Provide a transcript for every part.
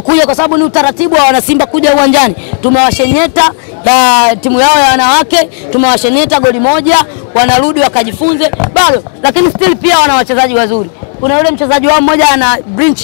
walipokuja, kwa sababu ni utaratibu wa wanasimba kuja uwanjani, tumewashenyeta ya timu yao ya wanawake, tumewashenyeta goli moja, wanarudi wakajifunze bado, lakini still pia wana wachezaji wazuri. Kuna yule mchezaji wao mmoja ana Brinch.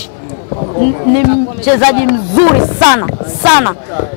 Ni mchezaji mzuri sana sana,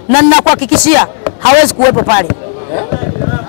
na ninakuhakikishia hawezi kuwepo pale,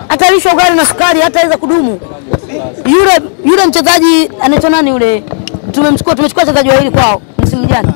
hata atalishwa ugali na sukari, hataweza kudumu. Yule yule mchezaji anaitwa nani yule, tumemchukua tumechukua wachezaji wawili kwao msimu jana,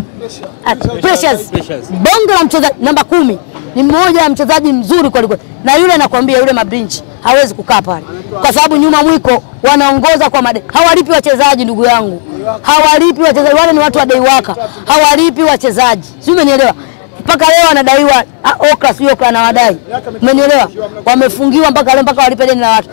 Precious. Bonge la mchezaji namba kumi, ni mmoja ya mchezaji mzuri kweli kweli, na yule nakwambia, yule Mabrinchi hawezi kukaa pale. Kwa sababu nyuma mwiko wanaongoza kwa made, hawalipi wachezaji ndugu yangu, hawalipi wachezaji, wale ni watu wa deiwaka, hawalipi wachezaji, si umenielewa? Mpaka leo anadaiwa ah, Okra, si Okra anawadai, umenielewa? Wamefungiwa mpaka leo, mpaka walipe deni la watu.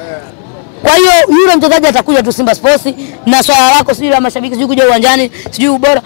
Kwa hiyo yule mchezaji atakuja tu Simba Sports, na swala lako sijui la mashabiki sijui kuja uwanjani sijui ubora,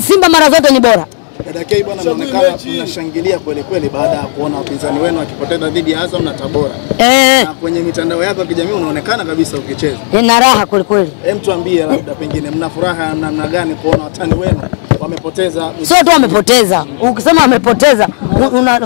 Simba mara zote ni bora. Dada K bwana, mnaonekana mnashangilia kweli kweli baada ya kuona wapinzani wenu wakipoteza dhidi ya Azam na Tabora, Eh, na kwenye mitandao yako ya kijamii unaonekana kabisa ukicheza. na raha kweli kweli. Hem, tuambie labda pengine mna furaha namna gani kuona watani wenu wamepoteza Sio tu wamepoteza, ukisema wamepoteza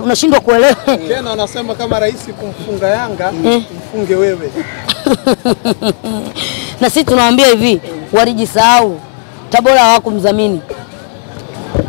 unashindwa una- kuelewa. Tena wanasema kama rahisi kumfunga Yanga mfunge wewe. na sisi tunawaambia hivi, walijisahau. Tabora hawakumdhamini,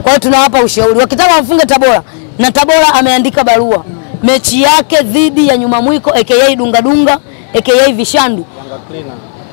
kwa hiyo tunawapa ushauri, wakitaka wamfunge Tabora, na Tabora ameandika barua, mechi yake dhidi ya nyuma mwiko aka Dungadunga aka Vishandu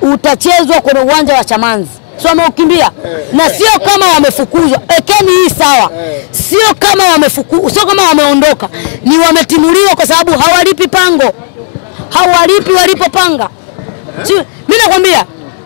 utachezwa kwenye uwanja wa Chamanzi, sio wameukimbia, na sio kama wamefukuzwa. Ekeni hii sawa, sio kama wamefuku, sio kama wameondoka, ni wametimuliwa kwa sababu hawalipi pango, hawalipi walipopanga. panga Mimi nakwambia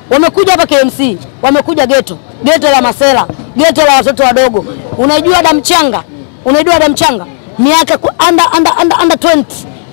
wamekuja hapa KMC, wamekuja geto, geto la Masela, geto la watoto wadogo. Unajua damchanga, unajua damchanga, miaka ku- under, under, under, under 20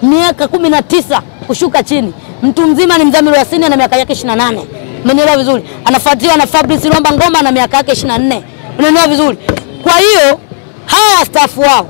miaka kumi na tisa kushuka chini. Mtu mzima ni mzamiri wa sini na miaka yake 28. Umenielewa vizuri? Anafuatiwa na Fabrice Lomba Ngoma na miaka yake 24. Unanielewa vizuri? Kwa hiyo hawa wastaafu wao,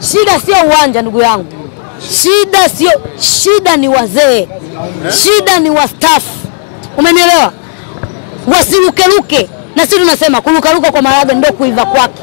shida sio uwanja ndugu yangu, shida sio shida, ni wazee, shida ni wastaafu. Umenielewa? Wasirukeruke, na sisi tunasema kurukaruka kwa maharage ndio kuiva kwake.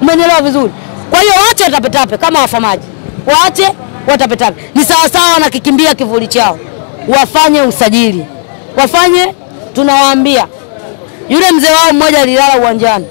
Umenielewa vizuri? Kwa hiyo waache watapetape kama wafamaji, wache watapetape, ni sawasawa na kikimbia kivuli chao, wafanye usajili, wafanye. Tunawaambia yule mzee wao mmoja alilala uwanjani,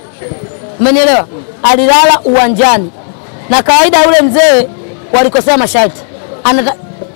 umenielewa? Alilala uwanjani, na kawaida yule mzee walikosea masharti. Anata,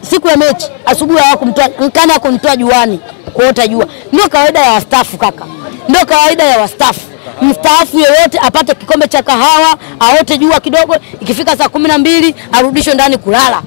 siku ya mechi asubuhi hawakumtoa nkani, hakumtoa juani kuota jua. Ndio kawaida ya wastaafu kaka, ndio kawaida ya wastaafu. Mstaafu yeyote apate kikombe cha kahawa, aote jua kidogo, ikifika saa kumi na mbili arudishwe ndani kulala.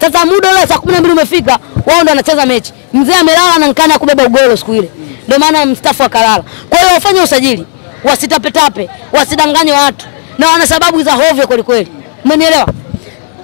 Sasa muda ule saa kumi na mbili umefika, wao ndo wanacheza mechi, mzee amelala na nkana kubeba ugoro siku ile, ndio maana mstaafu akalala. Kwa hiyo wafanye usajili, wasitapetape, wasidanganye watu, na wana sababu za hovyo kwelikweli, umenielewa?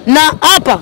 na hapa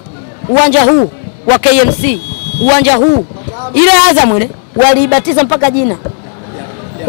uwanja huu wa KMC, uwanja huu ile Azam ile waliibatiza mpaka jina,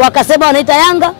wakasema wanaita Yanga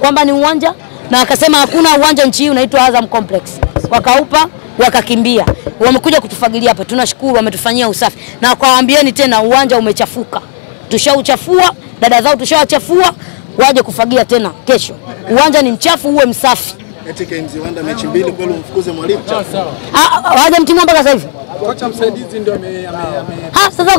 kwamba ni uwanja, na wakasema hakuna uwanja nchi hii unaitwa Azam Complex, wakaupa wakakimbia. Wamekuja kutufagilia hapa, tunashukuru, wametufanyia usafi, na wakawaambieni tena uwanja umechafuka, tushauchafua, dada zao tushawachafua, waje kufagia tena kesho. Uwanja ni mchafu, uwe msafi. eti KMC Wanda mechi mbili kweli umfukuze mwalimu? Ah, waje Hawajamtimua mpaka sasa hivi. Kocha msaidizi ndio ame- ame- ame- Ha, sasa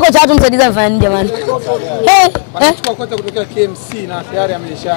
kocha watu msaidizi amefanya nini jamani? Hey, eh, kocha kutokea KMC na tayari amesha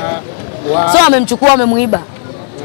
wa so amemchukua amemuiba.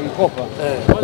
mkopa.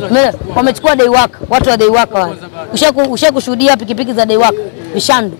Umeelewa? Wamechukua day work, watu wa day work wale. Ushaku- Ushakushuhudia pikipiki za day work, vishandu.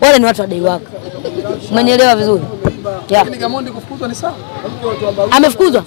Wale ni watu wa day work. Umenielewa vizuri? Yeah. Gamondi kufukuzwa ni sawa. Amefukuzwa?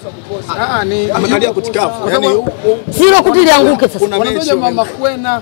Ah, ah, ni Amekalia kutikafu, Yaani kuti lianguke sasa. kuna mechi mama kwena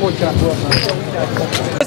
Kocha.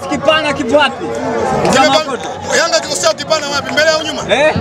Kipana kipo wapi? Yanga kikosea kipana wapi? Mbele au nyuma? Eh?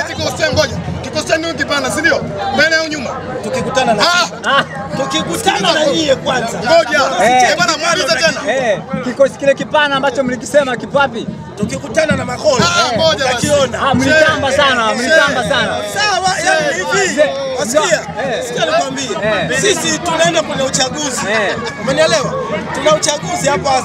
Eti kikosea ngoja. Kikosea ndio kipana, si ndio? Mbele au nyuma? Tukikutana na ah. tukikutana na nyie kwanza, Ngoja. Eh. Eh, bwana muulize tena. Eh, kikosi kile kipana ambacho mlikisema kipo wapi? Tukikutana na Makolo Ah, utakiona. Ah, mlitamba sana, mlitamba sana. Sawa, yani hivi, wasikia? eh. Sikia nikwambie, Eh. sisi tunaenda kwenye uchaguzi, Eh. umenielewa? Tuna uchaguzi hapa wa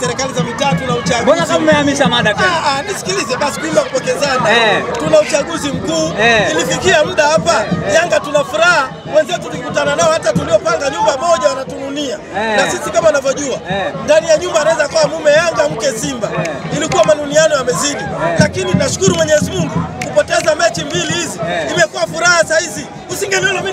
serikali za mitaa, tuna Mbona kama mmehamisha mada tena? Ah, ah, nisikilize basi, kuimba kupokezana. Eh. Tuna uchaguzi mkuu, Eh. ilifikia muda hapa Yanga tuna furaha, wenzetu tukikutana nao hata tuliopanga nyumba moja wanatununia, Eh. na sisi kama unavyojua Eh. ndani ya nyumba anaweza kuwa mume Yanga mke Simba. Eh. Ilikuwa manuniano yamezidi, lakini nashukuru Mwenyezi Mungu kupoteza mechi mbili hizi yeah. imekuwa furaha saa hizi. Usingeniona mimi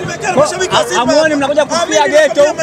nimekaa na mashabiki wa Simba. Amuone mnakuja kufia geto huku?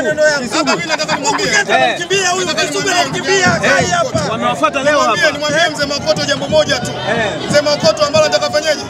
Hapa mimi nataka. Huku ghetto Eh. anamkimbia huyu, Nataka Kisugu anamkimbia, kai hapa. Wamewafuata leo hapa. nimwambie mzee Makoto jambo moja tu. Eh. Mzee Makoto ambalo atakafanyaje?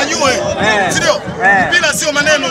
Ajue, Eh. si ndio? Eh. Mpira sio maneno,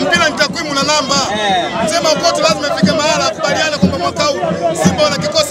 mpira ni takwimu na namba. Eh. Mzee Makoto lazima ifike mahala akubaliane kwamba mwaka huu Simba wana kikosi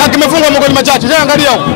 na kimefungwa magoli machache. Je, angalia huko.